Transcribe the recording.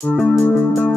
Música